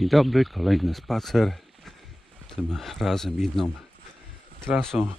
Dzień dobry, kolejny spacer. Tym razem inną trasą,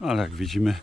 ale jak widzimy,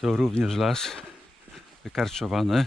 to również las wykarczowany.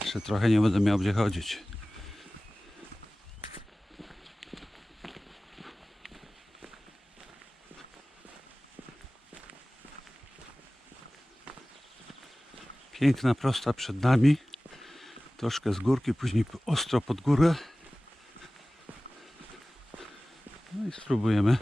Jeszcze trochę nie będę miał gdzie chodzić. Piękna prosta przed nami. Troszkę z górki, później ostro pod górę. No i spróbujemy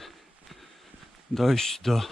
dojść do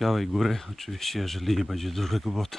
Białej Góry. Oczywiście, jeżeli nie będzie dużego bota.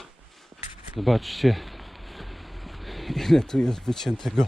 Zobaczcie, ile tu jest wyciętego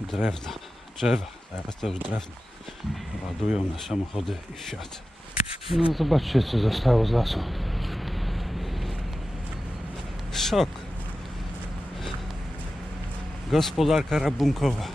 drewna, drzewa, teraz to już drewno. Ładują na samochody i świat. No zobaczcie, co zostało z lasu. Szok. Gospodarka rabunkowa.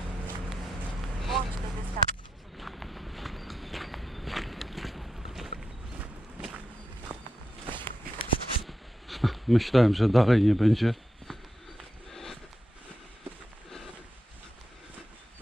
Myślałem, że dalej nie będzie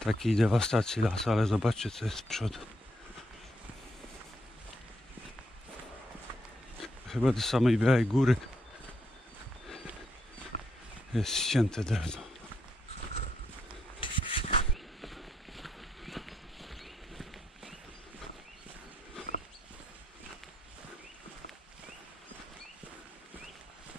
takiej dewastacji lasu, ale zobaczcie co jest z przodu. Chyba do samej Białej Góry jest ścięte drewno.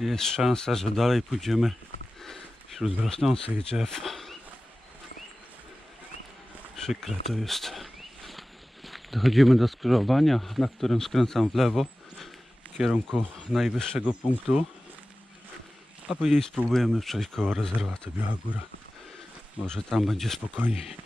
Jest szansa, że dalej pójdziemy wśród rosnących drzew. Przykre to jest. Dochodzimy do skrzyżowania, na którym skręcam w lewo w kierunku najwyższego punktu. A później spróbujemy przejść koło rezerwatu Biała Góra. Może tam będzie spokojniej.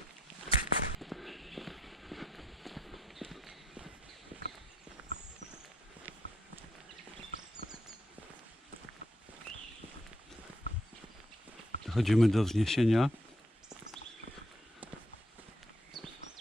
Dochodzimy do wzniesienia.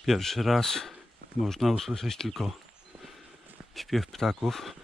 Pierwszy raz można usłyszeć tylko śpiew ptaków.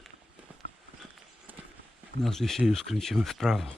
Na wzniesieniu skręcimy w prawo.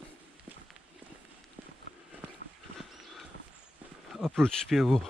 Oprócz śpiewu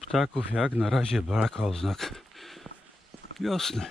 ptaków, jak na razie brak oznak wiosny.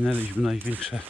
Minęliśmy największe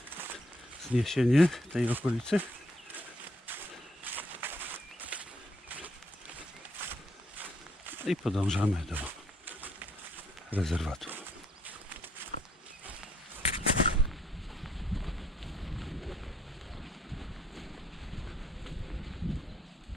zniesienie tej okolicy. I podążamy do rezerwatu.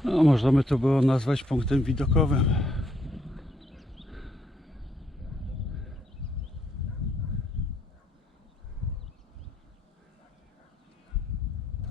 No, można by to było nazwać punktem widokowym.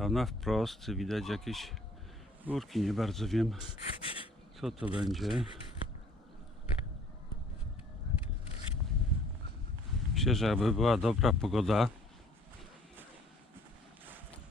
Tam na wprost widać jakieś górki. Nie bardzo wiem, co to będzie. Myślę, że jakby była dobra pogoda,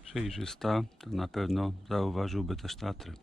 przejrzysta, to na pewno zauważyłby też Tatry.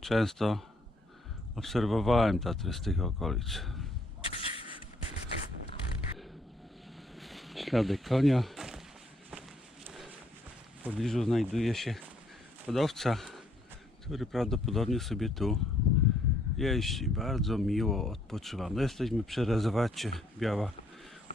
Często obserwowałem Tatry z tych okolic. Ślady konia. W pobliżu znajduje się hodowca, który prawdopodobnie sobie tu jeździ. Bardzo miło odpoczywa. No jesteśmy przy rezerwacie Biała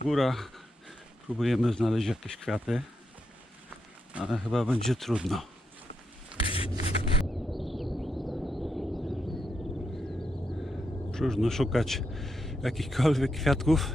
Góra. Próbujemy znaleźć jakieś kwiaty, ale chyba będzie trudno. Próżno szukać jakichkolwiek kwiatków.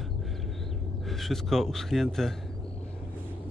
Wszystko uschnięte.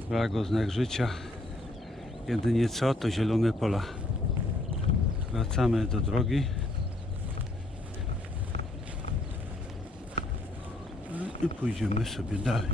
Brak oznak życia. Jedynie co to zielone pola. Wracamy do drogi. No I pójdziemy sobie dalej.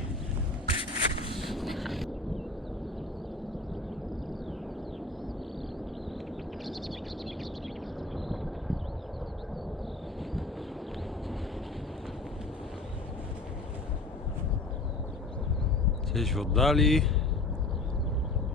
Gdzieś w oddali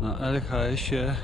na LHS-ie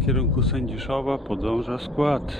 w kierunku Sędziszowa podąża skład.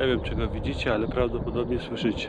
Nie wiem czy go widzicie, ale prawdopodobnie słyszycie.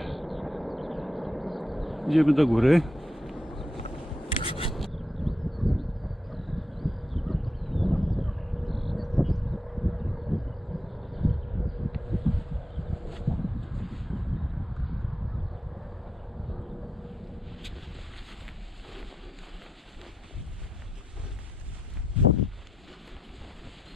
Idziemy do góry.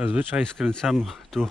Zazwyczaj skręcam tu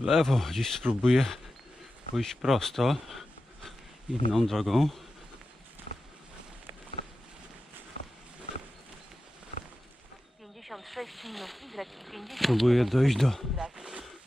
lewo. Dziś spróbuję pójść prosto inną drogą. Y i 50 Próbuję dojść do Y.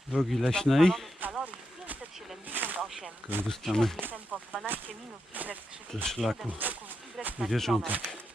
drogi leśnej. Dozwolonych kalorii 578. Korzystamy Średnie tempo 12 minut Y 37 ze szlaku sekund Y na wierzątek. kilometr.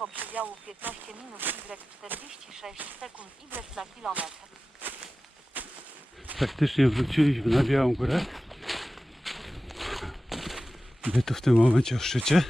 Tempo przedziału 15 minut Y 46 sekund Y na kilometr. Praktycznie wróciliśmy na Białą Górę. Mówię tu w tym momencie o szczycie.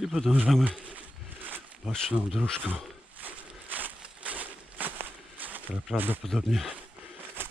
I podążamy boczną dróżką, która prawdopodobnie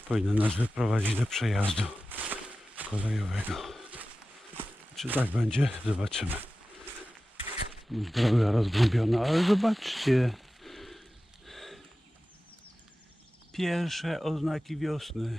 powinna nas wyprowadzić do przejazdu kolejowego. Czy tak będzie? Zobaczymy. Droga rozbombiona, ale zobaczcie. Pierwsze oznaki wiosny.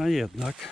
A jednak,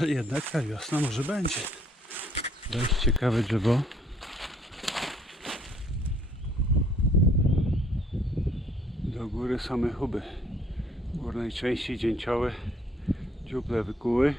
jednak ta wiosna może będzie. Dość ciekawe drzewo. Do góry same chuby. Górnej części dzięcioły, dziuple wykuły.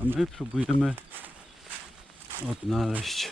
A my próbujemy odnaleźć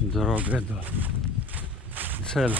drogę do celu.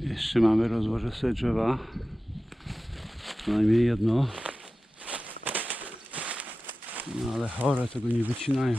Jeszcze mamy rozłoże drzewa. Co najmniej jedno. No ale chore tego nie wycinają.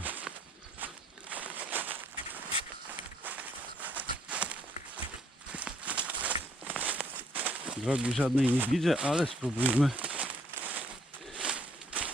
Drogi żadnej nie widzę, ale spróbujemy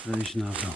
zejść na dół.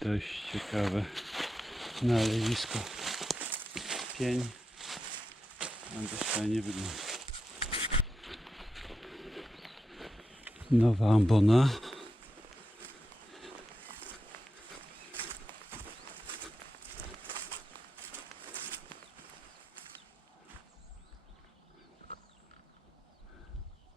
Dość ciekawe znalezisko. Pień. A dość fajnie wygląda. Nowa ambona.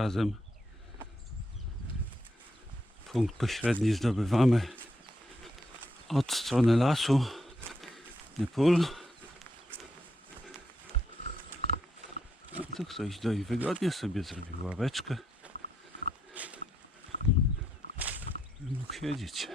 Razem punkt pośredni zdobywamy od strony lasu, nie pól. A tu ktoś dość wygodnie sobie zrobił ławeczkę. Mógł siedzieć.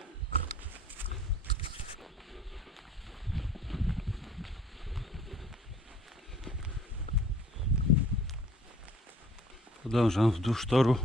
Podążam wzdłuż toru.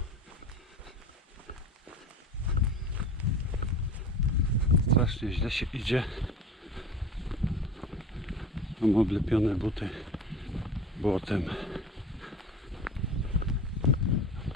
Strasznie źle się idzie. Mam oblepione buty błotem.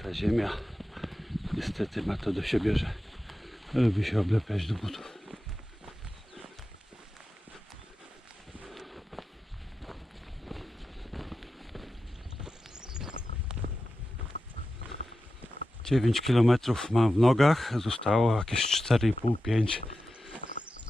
Ta ziemia niestety ma to do siebie, że lubi się oblepiać do butów. Dziewięć kilometrów mam w nogach, zostało jakieś 4,5-5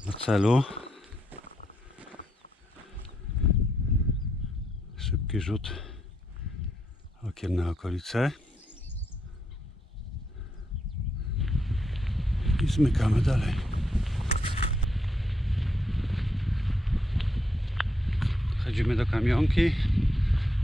do celu. Szybki rzut okiem na okolice. I zmykamy dalej. Chodzimy do kamionki.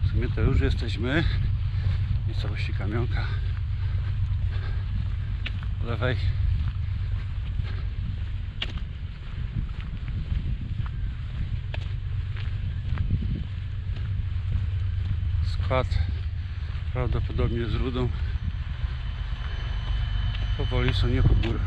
W sumie to już jesteśmy. Całości kamionka lewej. Skład prawdopodobnie z rudą. Powoli są nie pod górę.